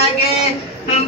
लगे।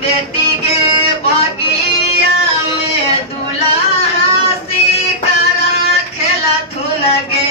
बेटी के बगिया में दुल्हा सी करा खेला थू लगे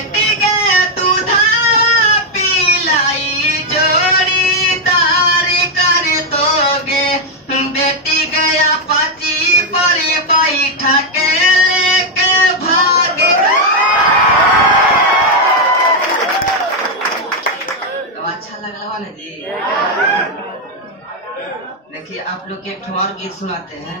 देखिए आप लोग एक और गीत सुनाते हैं।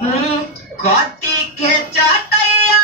हम्म, कति के चटैया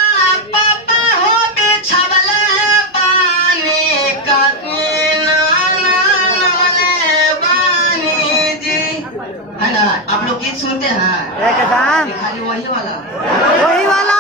पापा हो बिछवल बानी कति बानी जी। है ना? आप लोग गीत सुनते हैं? खाली वही वाला। वही वाला?